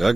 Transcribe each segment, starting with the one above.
Ja,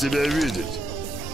тебя видеть.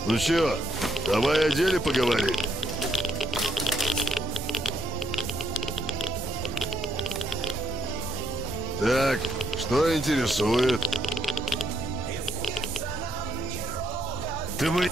Ну чё, давай о деле поговорим. Так, что интересует? Ты мы...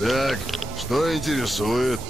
Так, что интересует?